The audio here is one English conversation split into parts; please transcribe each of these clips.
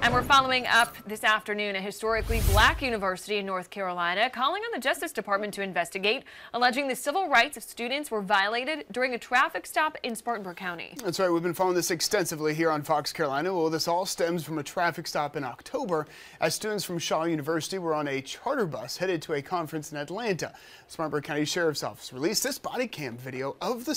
And we're following up this afternoon a historically black university in North Carolina calling on the Justice Department to investigate, alleging the civil rights of students were violated during a traffic stop in Spartanburg County. That's right. We've been following this extensively here on Fox Carolina. Well, this all stems from a traffic stop in October as students from Shaw University were on a charter bus headed to a conference in Atlanta. Spartanburg County Sheriff's Office released this body cam video of the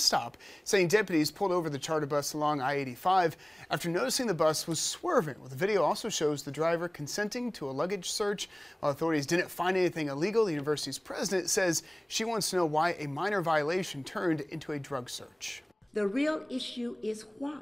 stop, saying deputies pulled over the charter bus along I-85 after noticing the bus was swerving. Well, the video also shows the driver consenting to a luggage search. While authorities didn't find anything illegal, the university's president says she wants to know why a minor violation turned into a drug search. The real issue is why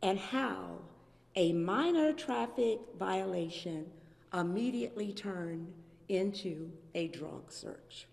and how a minor traffic violation immediately turned into a drug search.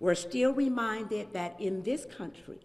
We're still reminded that in this country,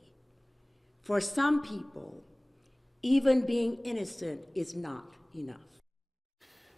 for some people, even being innocent is not enough.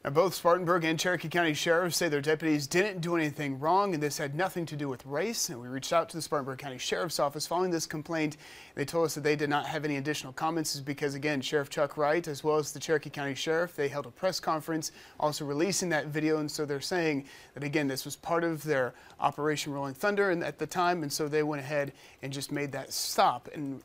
Now, both Spartanburg and Cherokee County sheriffs say their deputies didn't do anything wrong and this had nothing to do with race. And we reached out to the Spartanburg County Sheriff's Office following this complaint. They told us that they did not have any additional comments because, again, Sheriff Chuck Wright, as well as the Cherokee County Sheriff, they held a press conference also releasing that video. And so they're saying that, again, this was part of their Operation Rolling Thunder and at the time. And so they went ahead and just made that stop and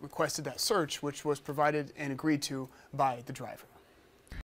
requested that search, which was provided and agreed to by the driver.